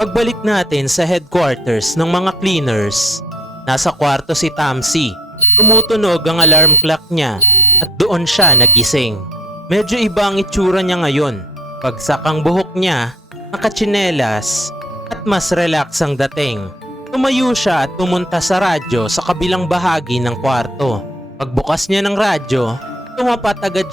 Pagbalik natin sa headquarters ng mga cleaners, nasa kwarto si Tamsi. Tumutunog ang alarm clock niya at doon siya nagising. Medyo iba ang itsura niya ngayon. Pagsak ang buhok niya, nakatsinelas at mas relax ang dating. Tumayo siya at pumunta sa radyo sa kabilang bahagi ng kwarto. Pagbukas niya ng radyo, tumapat agad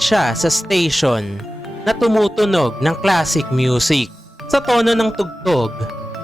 siya sa station na tumutunog ng classic music. Sa tono ng tugtog,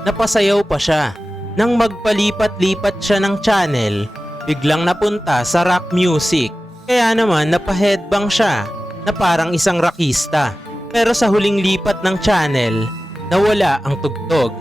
napasayaw pa siya. Nang magpalipat-lipat siya ng channel, biglang napunta sa rock music. Kaya naman napaheadbang siya na parang isang rockista. Pero sa huling lipat ng channel, nawala ang tugtog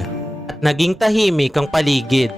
at naging tahimik ang paligid.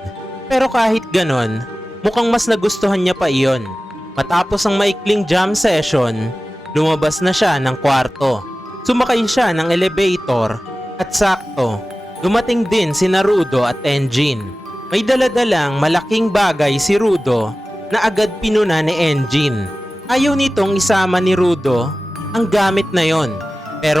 Pero kahit ganon, mukhang mas nagustuhan niya pa iyon. Matapos ang maikling jam session, lumabas na siya ng kwarto. Sumakay siya ng elevator at sakto, dumating din si Narudo at Engine. May daladalang malaking bagay si Rudo na agad pinuna ni Engine. Ayaw nitong isama ni Rudo ang gamit na yon pero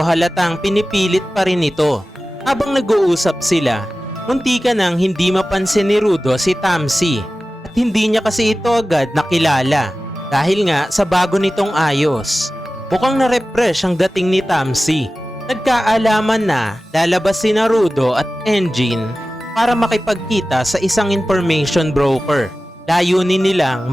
halatang pinipilit pa rin ito. Habang nag-uusap sila, munti ka nang hindi mapansin ni Rudo si Tamsi at hindi niya kasi ito agad nakilala dahil nga sa bago nitong ayos. Mukhang na-refresh ang dating ni Tamsi. Nagkaalaman na lalabas si Naruto at Engine para makipagkita sa isang information broker. Layunin nilang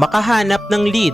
makahanap ng lead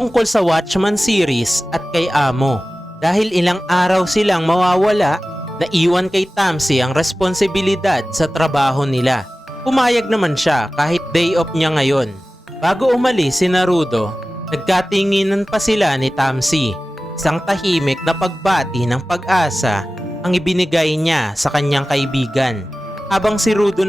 tungkol sa Watchman series at kay Amo. Dahil ilang araw silang mawawala, naiwan kay Tamsi ang responsibilidad sa trabaho nila. Pumayag naman siya kahit day off niya ngayon. Bago umalis si Naruto, nagkatinginan pa sila ni Tamsi. Isang tahimik na pagbati ng pag-asa ang ibinigay niya sa kanyang kaibigan. Habang si Rudo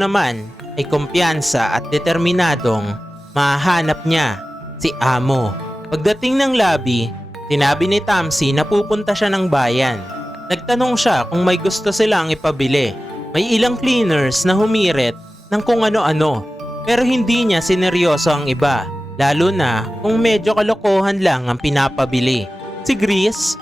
naman ay kumpiyansa at determinadong mahanap niya si Amo. Pagdating ng lobby, tinabi ni Tamsi na pupunta siya ng bayan. Nagtanong siya kung may gusto silang ipabili. May ilang cleaners na humirit ng kung ano-ano pero hindi niya sineryoso ang iba lalo na kung medyo kalokohan lang ang pinapabili. Si Gris,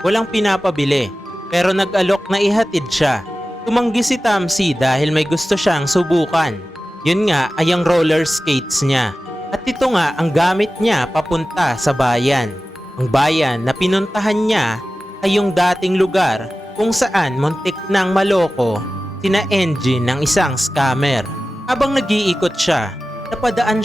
walang pinapabili pero nag-alok na ihatid siya. Tumanggi si Tamsi dahil may gusto siyang subukan. Yun nga ay ang roller skates niya. At ito nga ang gamit niya papunta sa bayan. Ang bayan na pinuntahan niya ay yung dating lugar kung saan muntik nang maloko sina engine ng isang scammer. Habang nag-iikot siya, napadaan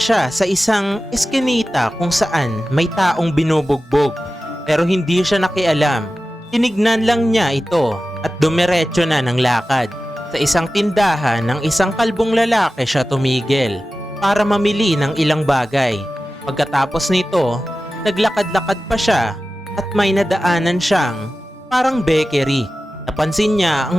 siya sa isang eskinita kung saan may taong binubugbog. Pero hindi siya nakialam. Tinignan lang niya ito at dumiretso na ng lakad. Sa isang tindahan ng isang kalbong lalaki siya tumigil para mamili ng ilang bagay. Pagkatapos nito, naglakad-lakad pa siya at may nadaanan siyang parang bakery. Napansin niya ang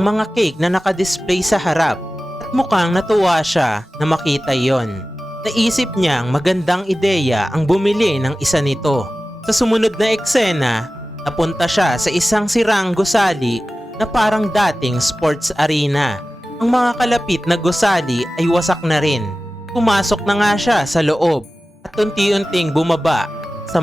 mga cake na nakadisplay sa harap at mukhang natuwa siya na makita yon. Naisip niyang magandang ideya ang bumili ng isa nito. Sa sumunod na eksena, napunta siya sa isang sirang gusali na parang dating sports arena. Ang mga kalapit na gusali ay wasak na rin. Pumasok na nga siya sa loob at unti-unting bumaba sa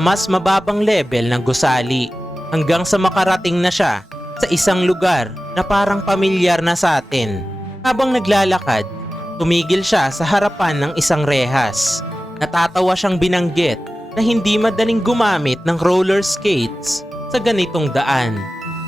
mas mababang level ng gusali hanggang sa makarating na siya sa isang lugar na parang pamilyar na sa atin. Habang naglalakad, tumigil siya sa harapan ng isang rehas. Natatawa siyang binanggit na hindi madaling gumamit ng roller skates sa ganitong daan.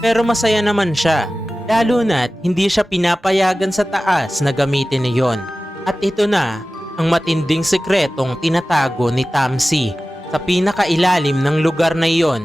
Pero masaya naman siya, lalo na't hindi siya pinapayagan sa taas na gamitin niyon. At ito na ang matinding sekretong tinatago ni Tamsi. Sa pinakailalim ng lugar na iyon,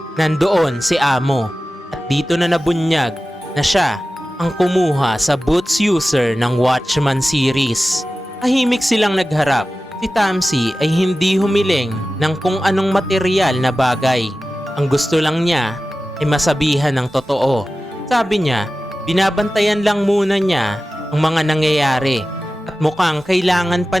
nandoon si Amo. At dito na nabunyag na siya ang kumuha sa boots user ng Watchman series. Tahimik silang nagharap. Si Tamsi ay hindi humiling ng kung anong material na bagay. Ang gusto lang niya ay masabihan ng totoo. Sabi niya, binabantayan lang muna niya ang mga nangyayari at mukhang kailangan pa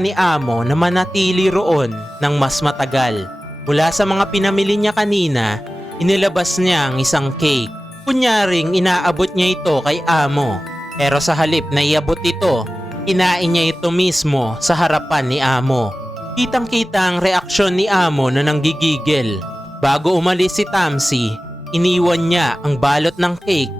ni Amo na manatili roon ng mas matagal. Mula sa mga pinamili niya kanina, inilabas niya ang isang cake. Kunyaring inaabot niya ito kay Amo. Pero sa halip na iabot ito, kinain niya ito mismo sa harapan ni Amo. Kitang kita ang reaksyon ni Amo na nanggigigil. Bago umalis si Tamsi, iniwan niya ang balot ng cake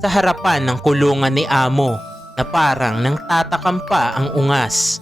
sa harapan ng kulungan ni Amo. na parang nang tatakam pa ang ungas.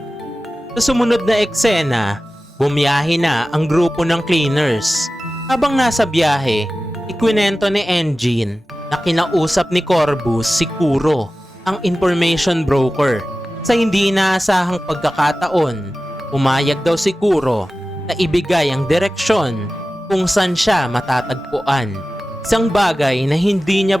Sa sumunod na eksena, bumiyahe na ang grupo ng cleaners. Habang nasa biyahe, ikwinento ni Engine na kinausap ni Corbus si Kuro, ang information broker. Sa hindi inaasahang pagkakataon, umayag daw si Kuro na ibigay ang direksyon kung saan siya matatagpuan. Isang bagay na hindi niya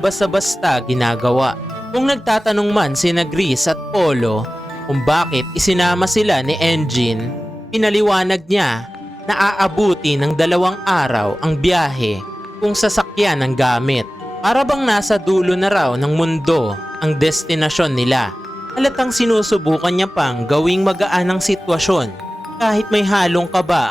basta-basta ginagawa. Kung nagtatanong man si Gris at Polo kung bakit isinama sila ni Engine, pinaliwanag niya na aabuti ng dalawang araw ang biyahe kung sasakyan ang gamit. Para bang nasa dulo na raw ng mundo ang destinasyon nila. Halatang sinusubukan niya pang gawing magaan ang sitwasyon kahit may halong kaba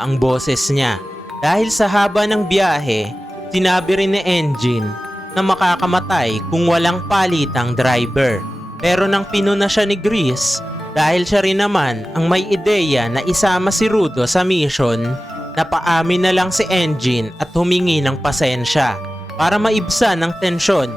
ang boses niya. Dahil sa haba ng biyahe, sinabi rin ni Engine na makakamatay kung walang palitang driver. Pero nang pinuna siya ni Gris, dahil siya rin naman ang may ideya na isama si Rudo sa mission, napaamin na lang si Engine at humingi ng pasensya. Para maibsan ng tensyon,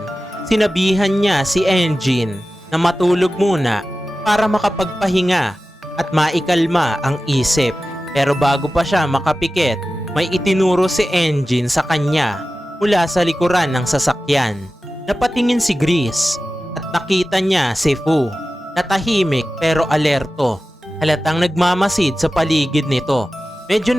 sinabihan niya si Engine na matulog muna para makapagpahinga at maikalma ang isip. Pero bago pa siya makapikit, may itinuro si Engine sa kanya mula sa likuran ng sasakyan. Napatingin si Gris at nakita niya si Fu na tahimik pero alerto. Halatang nagmamasid sa paligid nito. Medyo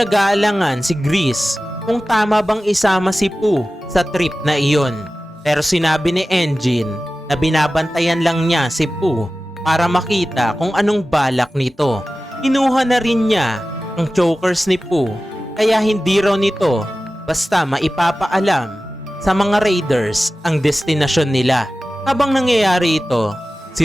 nag-aalangan si Gris kung tama bang isama si Fu sa trip na iyon. Pero sinabi ni Engine na binabantayan lang niya si Fu para makita kung anong balak nito. Kinuha na rin niya ang chokers ni Fu kaya hindi raw nito basta maipapaalam sa mga raiders ang destinasyon nila. Habang nangyayari ito, si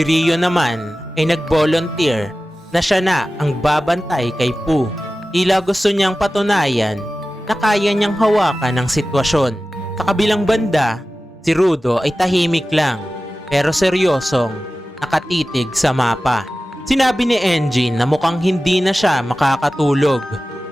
Rio naman ay nag-volunteer na siya na ang babantay kay Fu. Tila gusto niyang patunayan na kaya niyang hawakan ang sitwasyon. Sa kabilang banda, si Rudo ay tahimik lang pero seryosong nakatitig sa mapa. Sinabi ni Engine na mukhang hindi na siya makakatulog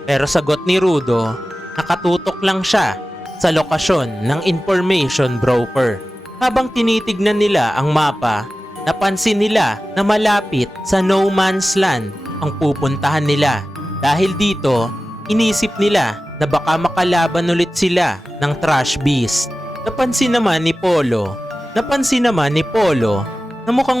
pero sagot ni Rudo, nakatutok lang siya sa lokasyon ng information broker. Habang tinitignan nila ang mapa, napansin nila na malapit sa no man's land ang pupuntahan nila. Dahil dito, inisip nila na baka makalaban ulit sila ng trash beast. Napansin naman ni Polo, napansin naman ni Polo na mukhang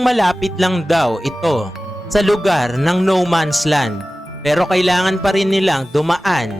malapit lang daw ito sa lugar ng no man's land. Pero kailangan pa rin nilang dumaan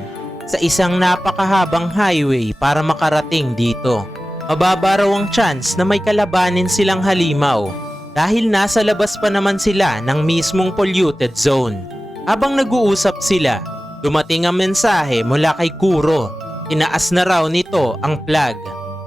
sa isang napakahabang highway para makarating dito. Mababa raw ang chance na may kalabanin silang halimaw dahil nasa labas pa naman sila ng mismong polluted zone. Habang nag-uusap sila, dumating ang mensahe mula kay Kuro. Tinaas na raw nito ang flag.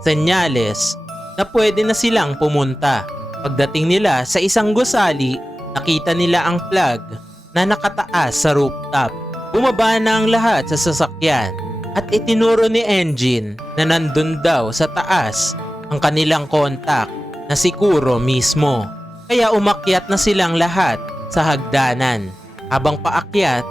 Senyales na pwede na silang pumunta. Pagdating nila sa isang gusali, nakita nila ang flag na nakataas sa rooftop. Bumaba na ang lahat sa sasakyan at itinuro ni Engine na nandun daw sa taas ang kanilang kontak na si Kuro mismo. Kaya umakyat na silang lahat sa hagdanan. Habang paakyat,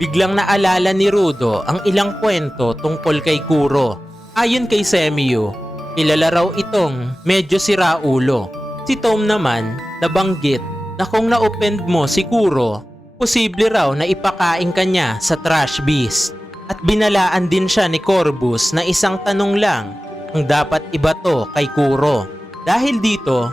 biglang naalala ni Rudo ang ilang kwento tungkol kay Kuro. Ayon kay Semiyu, kilala raw itong medyo siraulo. Si Tom naman nabanggit na kung na-offend mo si Kuro, posible raw na ipakain kanya sa trash beast. At binalaan din siya ni Corbus na isang tanong lang ang dapat ibato kay Kuro. Dahil dito,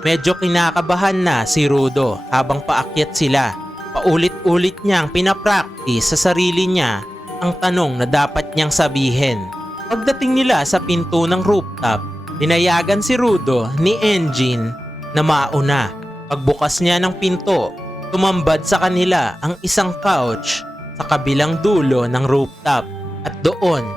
medyo kinakabahan na si Rudo habang paakyat sila. Paulit-ulit niyang pinapractice sa sarili niya ang tanong na dapat niyang sabihin. Pagdating nila sa pinto ng rooftop, dinayagan si Rudo ni Engine na mauna. Pagbukas niya ng pinto, tumambad sa kanila ang isang couch sa kabilang dulo ng rooftop at doon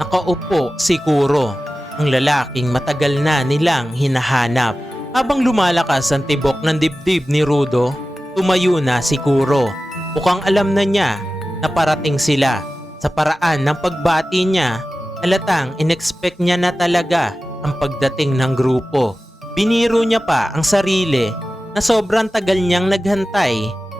nakaupo si Kuro, ang lalaking matagal na nilang hinahanap. Habang lumalakas ang tibok ng dibdib ni Rudo, tumayo na si Kuro. Mukhang alam na niya na parating sila. Sa paraan ng pagbati niya, halatang inexpect niya na talaga ang pagdating ng grupo. Biniro niya pa ang sarili na sobrang tagal niyang naghantay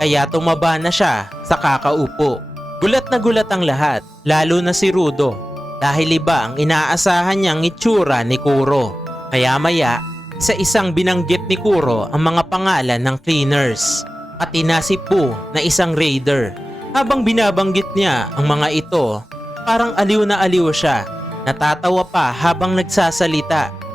kaya tumaba na siya sa kakaupo. Gulat na gulat ang lahat, lalo na si Rudo dahil iba ang inaasahan niyang itsura ni Kuro. Kaya maya, sa isang binanggit ni Kuro ang mga pangalan ng cleaners. Pati na si Poo na isang raider. Habang binabanggit niya ang mga ito, parang aliw na aliw siya. Natatawa pa habang nagsasalita.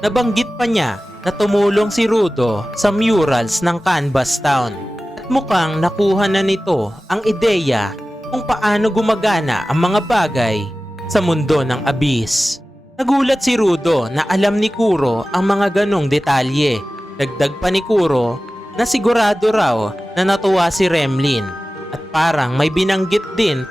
Nabanggit pa niya na tumulong si Rudo sa murals ng Canvas Town. At mukhang nakuha na nito ang ideya kung paano gumagana ang mga bagay sa mundo ng Abyss. Nagulat si Rudo na alam ni Kuro ang mga ganong detalye. Dagdag pa ni Kuro na sigurado raw na natuwa si Remlin at parang may binanggit din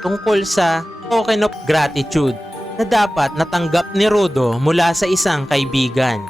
tungkol sa token of gratitude na dapat natanggap ni Rudo mula sa isang kaibigan.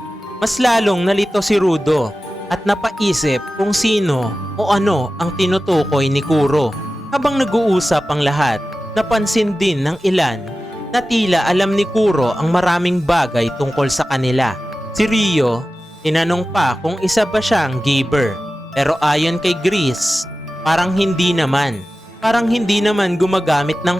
Mas lalong nalito si Rudo at napaisip kung sino o ano ang tinutukoy ni Kuro. Habang nag-uusap ang lahat, napansin din ng ilan na tila alam ni Kuro ang maraming bagay tungkol sa kanila. Si Rio, tinanong pa kung isa ba siyang giver. Pero ayon kay Gris, parang hindi naman. Parang hindi naman gumagamit ng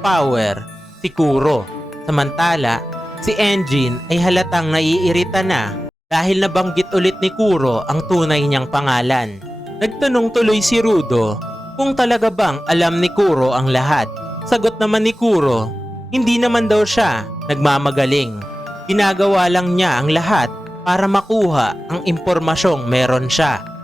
power si Kuro. Samantala, si Engine ay halatang naiirita na dahil nabanggit ulit ni Kuro ang tunay niyang pangalan. Nagtanong tuloy si Rudo kung talaga bang alam ni Kuro ang lahat. Sagot naman ni Kuro, hindi naman daw siya nagmamagaling. Ginagawa lang niya ang lahat para makuha ang impormasyong meron siya.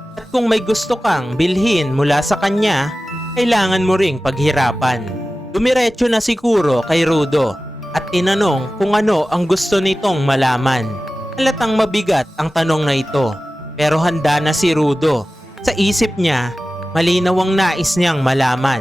Kung may gusto kang bilhin mula sa kanya, kailangan mo ring paghirapan. Dumiretso na si Kuro kay Rudo at tinanong kung ano ang gusto nitong malaman. Halatang mabigat ang tanong na ito pero handa na si Rudo. Sa isip niya, malinaw ang nais niyang malaman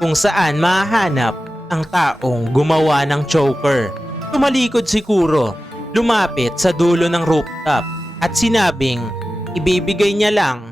kung saan mahanap ang taong gumawa ng choker. Tumalikod si Kuro, lumapit sa dulo ng rooftop at sinabing ibibigay niya lang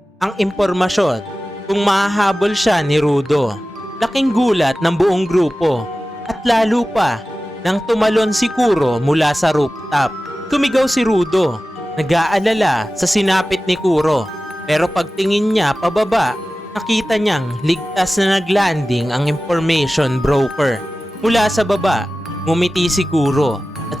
ang impormasyon kung mahahabol siya ni Rudo. Laking gulat ng buong grupo at lalo pa nang tumalon si Kuro mula sa rooftop. Tumigaw si Rudo, nag-aalala sa sinapit ni Kuro. Pero pagtingin niya pababa, nakita niyang ligtas na naglanding ang information broker. Mula sa baba, ngumiti si Kuro at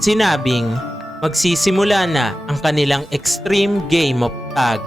sinabing magsisimula na ang kanilang extreme game of tag.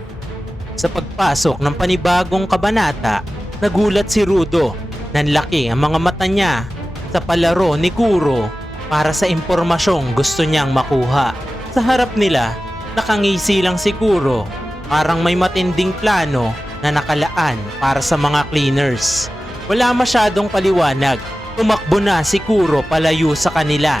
Sa pagpasok ng panibagong kabanata, nagulat si Rudo. Nanlaki ang mga mata niya sa palaro ni Kuro para sa impormasyong gusto niyang makuha. Sa harap nila, nakangisi lang si Kuro. Parang may matinding plano na nakalaan para sa mga cleaners. Wala masyadong paliwanag. Tumakbo na si Kuro palayo sa kanila,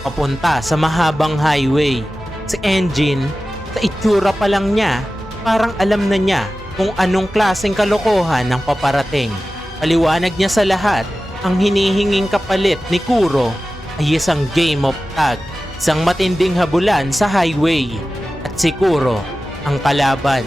papunta sa mahabang highway. Si Engine, sa itsura pa lang niya, parang alam na niya kung anong klaseng kalokohan ang paparating. Paliwanag niya sa lahat, ang hinihinging kapalit ni Kuro ay isang game of tag, isang matinding habulan sa highway. At si Kuro ang kalaban.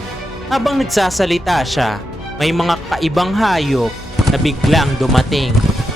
Habang nagsasalita siya, may mga kaibang hayop na biglang dumating.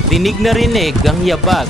Dinig na rinig ang yabag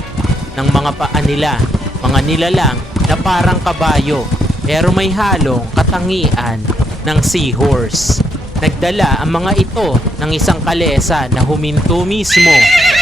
ng mga paa nila, mga nilalang na parang kabayo pero may halong katangian ng seahorse. Nagdala ang mga ito ng isang kalesa na huminto mismo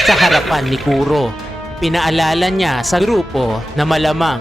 sa harapan ni Kuro. Pinaalala niya sa grupo na malamang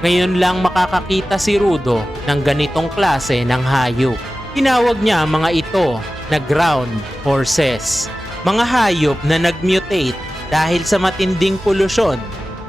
ngayon lang makakakita si Rudo ng ganitong klase ng hayop. Tinawag niya ang mga ito na ground horses. Mga hayop na nag-mutate dahil sa matinding polusyon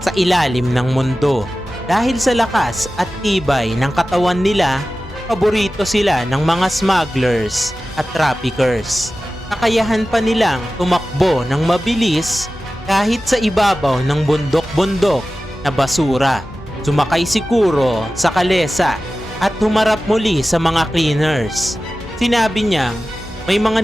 sa ilalim ng mundo. Dahil sa lakas at tibay ng katawan nila, paborito sila ng mga smugglers at traffickers. Kakayahan pa nilang tumakbo ng mabilis kahit sa ibabaw ng bundok-bundok na basura. Sumakay si Kuro sa kalesa at humarap muli sa mga cleaners. Sinabi niyang may mga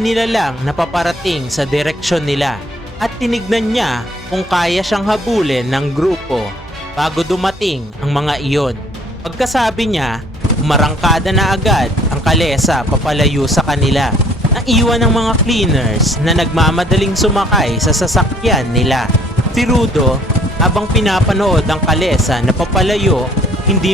nilalang na paparating sa direksyon nila at tinignan niya kung kaya siyang habulin ng grupo bago dumating ang mga iyon. Pagkasabi niya, umarangkada na agad ang kalesa papalayo sa kanila. Naiwan ng mga cleaners na nagmamadaling sumakay sa sasakyan nila. Si Rudo, habang pinapanood ang kalesa na papalayo, hindi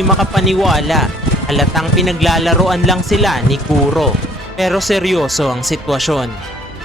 makapaniwala. Halatang pinaglalaroan lang sila ni Kuro. Pero seryoso ang sitwasyon.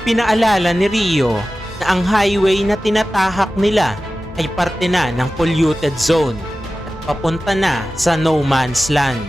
Pinaalala ni Rio na ang highway na tinatahak nila ay parte na ng polluted zone at papunta na sa no man's land.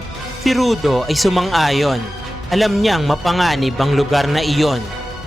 Si Rudo ay sumang-ayon. Alam niyang mapanganib ang lugar na iyon.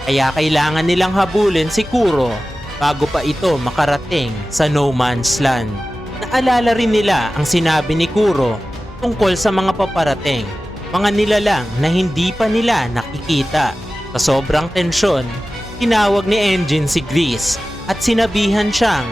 Kaya kailangan nilang habulin si Kuro bago pa ito makarating sa No Man's Land. Naalala rin nila ang sinabi ni Kuro tungkol sa mga paparating, mga nilalang na hindi pa nila nakikita. Sa sobrang tensyon, tinawag ni Engine si Grease at sinabihan siyang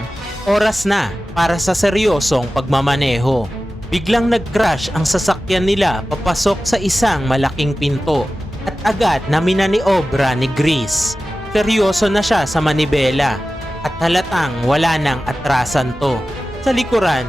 oras na para sa seryosong pagmamaneho. Biglang nag-crash ang sasakyan nila papasok sa isang malaking pinto at agad na minaniobra ni Grease. Seryoso na siya sa manibela at halatang wala nang atrasan to. Sa likuran,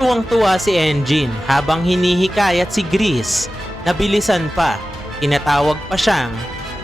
tuwang-tuwa si Engine habang hinihikayat si Grease. Nabilisan pa, tinatawag pa siyang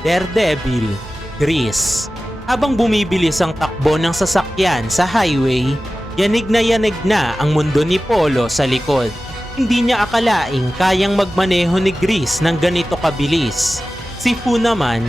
Daredevil Grease. Habang bumibilis ang takbo ng sasakyan sa highway, yanig na yanig na ang mundo ni Polo sa likod. Hindi niya akalaing kayang magmaneho ni Grease ng ganito kabilis. Si Fu naman,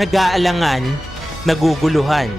nag-aalangan naguguluhan.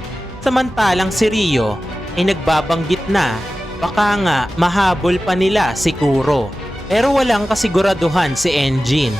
Samantalang si Rio ay nagbabanggit na baka nga mahabol pa nila si Kuro. Pero walang kasiguraduhan si Engine.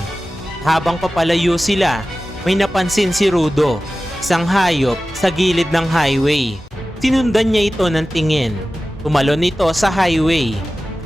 Habang papalayo sila, may napansin si Rudo, isang hayop sa gilid ng highway. Sinundan niya ito ng tingin. Tumalon ito sa highway.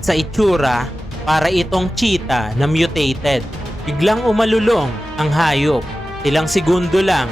Sa itsura, para itong cheetah na mutated. Biglang umalulong ang hayop. Ilang segundo lang,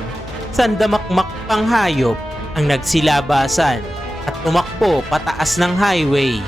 sandamakmak pang hayop ang nagsilabasan at tumakbo pataas ng highway.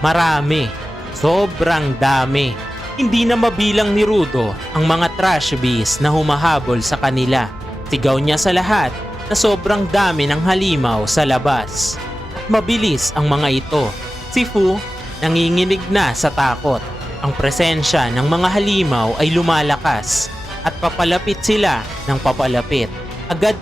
Marami, sobrang dami. Hindi na mabilang ni Rudo ang mga trash bees na humahabol sa kanila. Sigaw niya sa lahat na sobrang dami ng halimaw sa labas. At mabilis ang mga ito. Si Fu nanginginig na sa takot. Ang presensya ng mga halimaw ay lumalakas at papalapit sila ng papalapit. Agad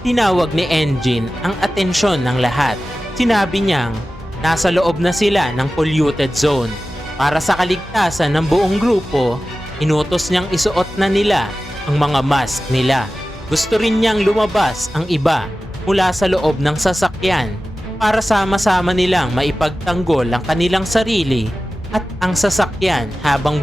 tinawag ni Engine ang atensyon ng lahat. Sinabi niyang nasa loob na sila ng polluted zone. Para sa kaligtasan ng buong grupo, inutos niyang isuot na nila ang mga mask nila. Gusto rin niyang lumabas ang iba mula sa loob ng sasakyan para sama-sama nilang maipagtanggol ang kanilang sarili at ang sasakyan habang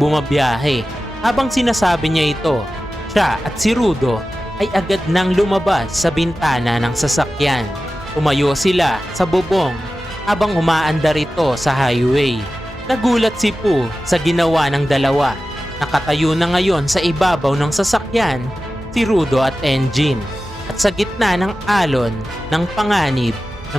bumabiyahe. Habang sinasabi niya ito, siya at si Rudo ay agad nang lumabas sa bintana ng sasakyan. Umayo sila sa bubong habang umaandar ito sa highway. Nagulat si Pooh sa ginawa ng dalawa. Nakatayo na ngayon sa ibabaw ng sasakyan si Rudo at Engine. At sa gitna ng alon ng panganib na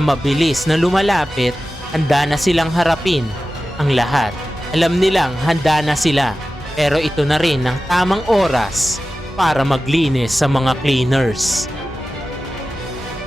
mabilis na lumalapit, handa na silang harapin ang lahat. Alam nilang handa na sila pero ito na rin ang tamang oras para maglinis sa mga cleaners.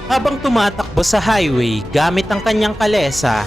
Habang tumatakbo sa highway gamit ang kanyang kalesa,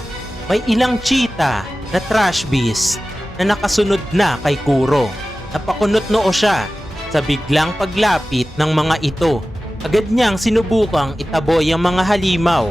may ilang cheetah na trash beast na nakasunod na kay Kuro. Napakunot noo siya sa biglang paglapit ng mga ito. Agad niyang sinubukang itaboy ang mga halimaw.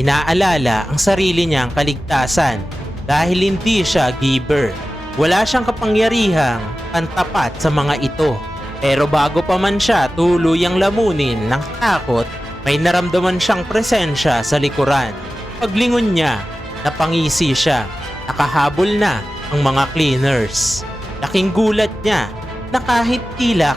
Inaalala ang sarili niyang kaligtasan dahil hindi siya giver. Wala siyang kapangyarihang pantapat sa mga ito. Pero bago pa man siya tuluyang lamunin ng takot, may naramdaman siyang presensya sa likuran. Paglingon niya, napangisi siya. Nakahabol na ang mga cleaners. Laking gulat niya na kahit tila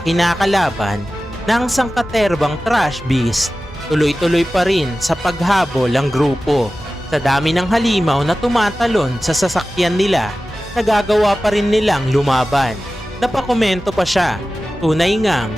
kinakalaban ng sangkaterbang trash beast, tuloy-tuloy pa rin sa paghabol ang grupo. Sa dami ng halimaw na tumatalon sa sasakyan nila, nagagawa pa rin nilang lumaban. Napakomento pa siya, tunay ngang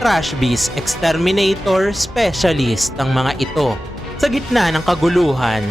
trash beast exterminator specialist ang mga ito. Sa gitna ng kaguluhan,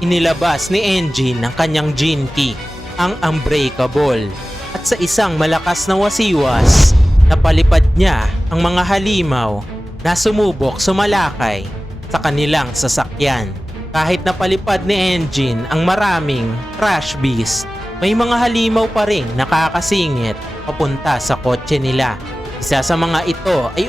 inilabas ni Engine ang kanyang gene key, ang Unbreakable. At sa isang malakas na wasiwas, napalipad niya ang mga halimaw na sumubok sumalakay sa kanilang sasakyan. Kahit napalipad ni Engine ang maraming trash beast, may mga halimaw pa rin nakakasingit papunta sa kotse nila. Isa sa mga ito ay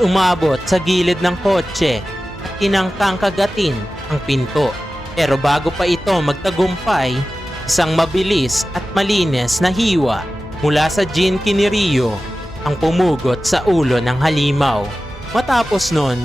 umabot sa gilid ng kotse at kinangkang kagatin ang pinto. Pero bago pa ito magtagumpay, isang mabilis at malinis na hiwa mula sa jinki ni Rio ang pumugot sa ulo ng halimaw. Matapos nun,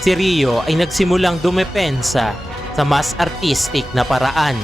si Rio ay nagsimulang dumepensa sa mas artistic na paraan.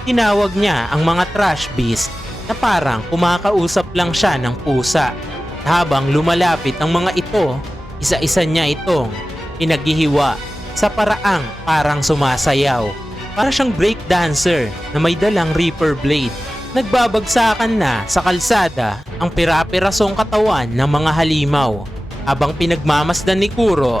Tinawag niya ang mga trash beast na parang kumakausap lang siya ng pusa. Habang lumalapit ang mga ito, isa-isa niya itong pinaghihiwa sa paraang parang sumasayaw. Para siyang breakdancer na may dalang reaper blade. Nagbabagsakan na sa kalsada ang pira-pirasong katawan ng mga halimaw. Habang pinagmamasdan ni Kuro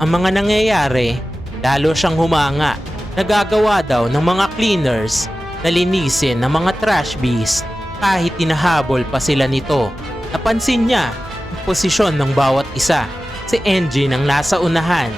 ang mga nangyayari, lalo siyang humanga. Nagagawa daw ng mga cleaners na linisin ng mga trash beast kahit tinahabol pa sila nito. Napansin niya ang posisyon ng bawat isa. Si Engine ang nasa unahan,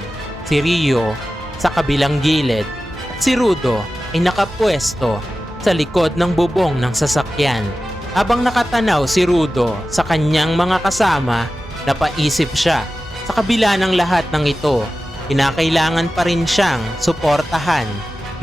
si Rio sa kabilang gilid, at si Rudo ay nakapwesto sa likod ng bubong ng sasakyan. Habang nakatanaw si Rudo sa kanyang mga kasama, napaisip siya. Sa kabila ng lahat ng ito, kinakailangan pa rin siyang suportahan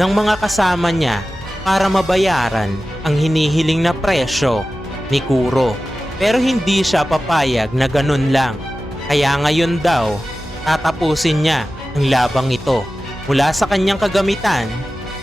ng mga kasama niya para mabayaran ang hinihiling na presyo ni Kuro. Pero hindi siya papayag na ganun lang. Kaya ngayon daw, tatapusin niya ang labang ito. Mula sa kanyang kagamitan,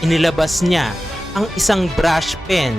inilabas niya ang isang brush pen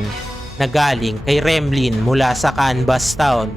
na galing kay Remlin mula sa Canvas Town.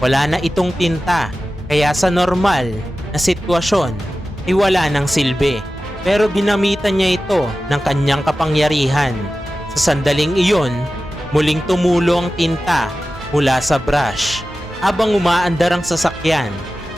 Wala na itong tinta, kaya sa normal na sitwasyon ay wala ng silbi. Pero ginamitan niya ito ng kanyang kapangyarihan. Sa sandaling iyon, muling tumulo ang tinta mula sa brush. Habang umaandar ang sasakyan,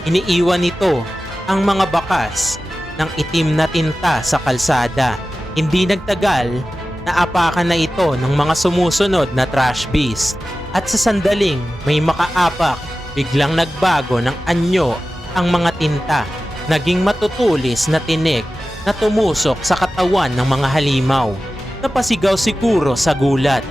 iniiwan nito ang mga bakas ng itim na tinta sa kalsada. Hindi nagtagal, naapakan na ito ng mga sumusunod na trash beast. At sa sandaling may makaapak, biglang nagbago ng anyo ang mga tinta. Naging matutulis na tinik na tumusok sa katawan ng mga halimaw. Napasigaw si Kuro sa gulat.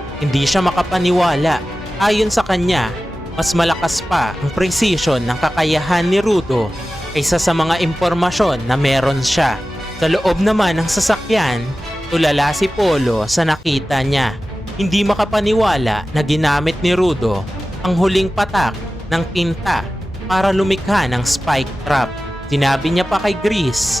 Hindi siya makapaniwala. Ayon sa kanya, mas malakas pa ang precision ng kakayahan ni Rudo kaysa sa mga impormasyon na meron siya. Sa loob naman ng sasakyan, tulala si Polo sa nakita niya. Hindi makapaniwala na ginamit ni Rudo ang huling patak ng tinta para lumikha ng spike trap. Sinabi niya pa kay Gris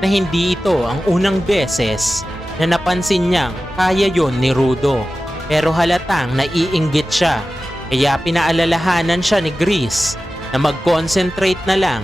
na hindi ito ang unang beses na napansin niyang kaya yon ni Rudo. Pero halatang naiinggit siya kaya pinaalalahanan siya ni Gris na mag-concentrate na lang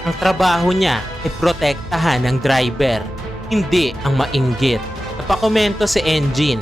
ang trabaho niya ay protektahan ang driver, hindi ang mainggit. Napakomento si Engine.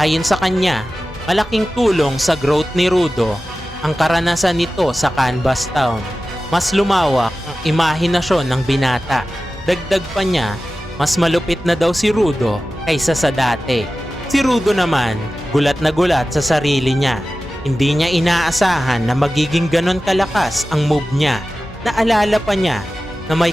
Ayon sa kanya, malaking tulong sa growth ni Rudo ang karanasan nito sa Canvas Town. Mas lumawak ang imahinasyon ng binata. Dagdag pa niya, mas malupit na daw si Rudo kaysa sa dati. Si Rudo naman, gulat na gulat sa sarili niya. Hindi niya inaasahan na magiging ganon kalakas ang move niya. Naalala pa niya na may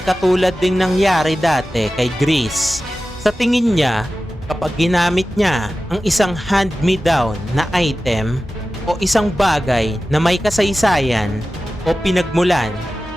katulad ding nangyari dati kay Grease. Sa tingin niya, kapag ginamit niya ang isang hand-me-down na item o isang bagay na may kasaysayan o pinagmulan,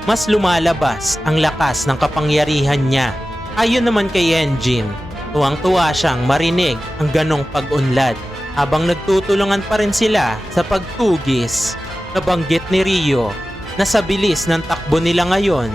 mas lumalabas ang lakas ng kapangyarihan niya. Ayon naman kay Engine, tuwang-tuwa siyang marinig ang ganong pag-unlad. Habang nagtutulungan pa rin sila sa pagtugis, nabanggit ni Rio na sa bilis ng takbo nila ngayon,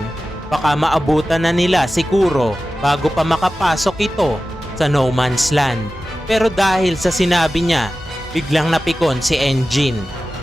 baka maabutan na nila si Kuro bago pa makapasok ito sa no man's land. Pero dahil sa sinabi niya, biglang napikon si Engine.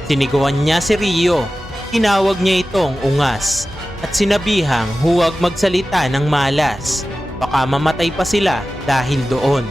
Siniguan niya si Rio. Tinawag niya itong ungas at sinabihang huwag magsalita ng malas. Baka mamatay pa sila dahil doon.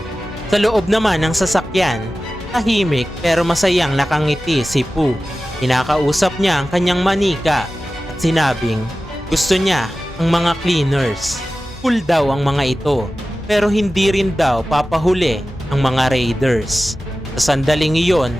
Sa loob naman ng sasakyan, tahimik pero masayang nakangiti si Pooh. Kinakausap niya ang kanyang manika at sinabing gusto niya ang mga cleaners. Cool daw ang mga ito pero hindi rin daw papahuli ang mga raiders. Sa sandaling iyon,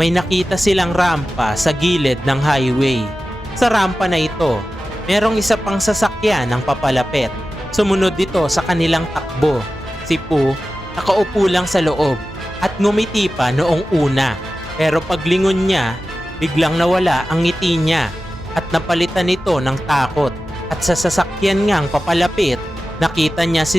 may nakita silang rampa sa gilid ng highway. Sa rampa na ito, merong isa pang sasakyan ang papalapit. Sumunod dito sa kanilang takbo. Si Pooh nakaupo lang sa loob at ngumiti pa noong una. Pero paglingon niya, biglang nawala ang ngiti niya at napalitan nito ng takot. At sa sasakyan ngang papalapit, nakita niya si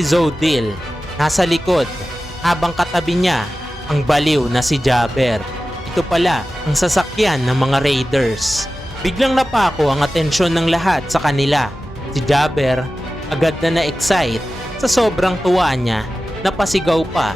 Zodil nasa likod habang katabi niya ang baliw na si Jabber. Ito pala ang sasakyan ng mga raiders. Biglang napako ang atensyon ng lahat sa kanila. Si Jabber agad na na-excite sa sobrang tuwa niya napasigaw pa.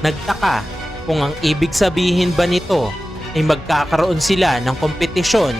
Nagtaka kung ang ibig sabihin ba nito ay magkakaroon sila ng kompetisyon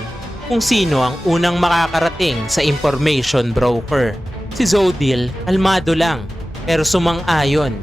kung sino ang unang makakarating sa information broker. Si Zodil, kalmado lang, pero sumang-ayon.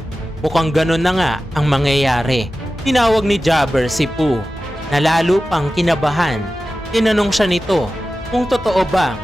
Mukhang ganun na nga ang mangyayari. Tinawag ni Jabber si Pooh na lalo pang kinabahan. Tinanong siya nito kung totoo bang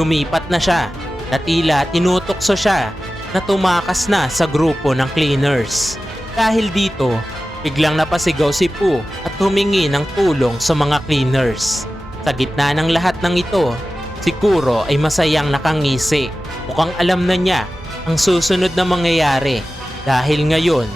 lumipat na siya na tila tinutokso siya na tumakas na sa grupo ng cleaners. Dahil dito, biglang napasigaw si Pooh at humingi ng tulong sa mga cleaners. Sa gitna ng lahat ng ito, si Kuro ay masayang nakangisi. Mukhang alam na niya ang susunod na mangyayari dahil ngayon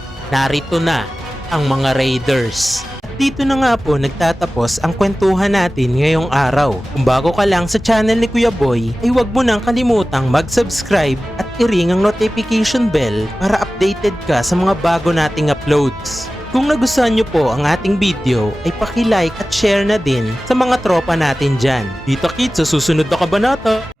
narito na ang mga raiders. Dito na nga po nagtatapos ang kwentuhan natin ngayong araw. Kung bago ka lang sa channel ni Kuya Boy, ay huwag mo nang kalimutang mag-subscribe at i-ring ang notification bell para updated ka sa mga bago nating uploads. Kung nagustuhan nyo po ang ating video, ay paki-like at share na din sa mga tropa natin dyan. Dito kids, sa susunod na kabanata!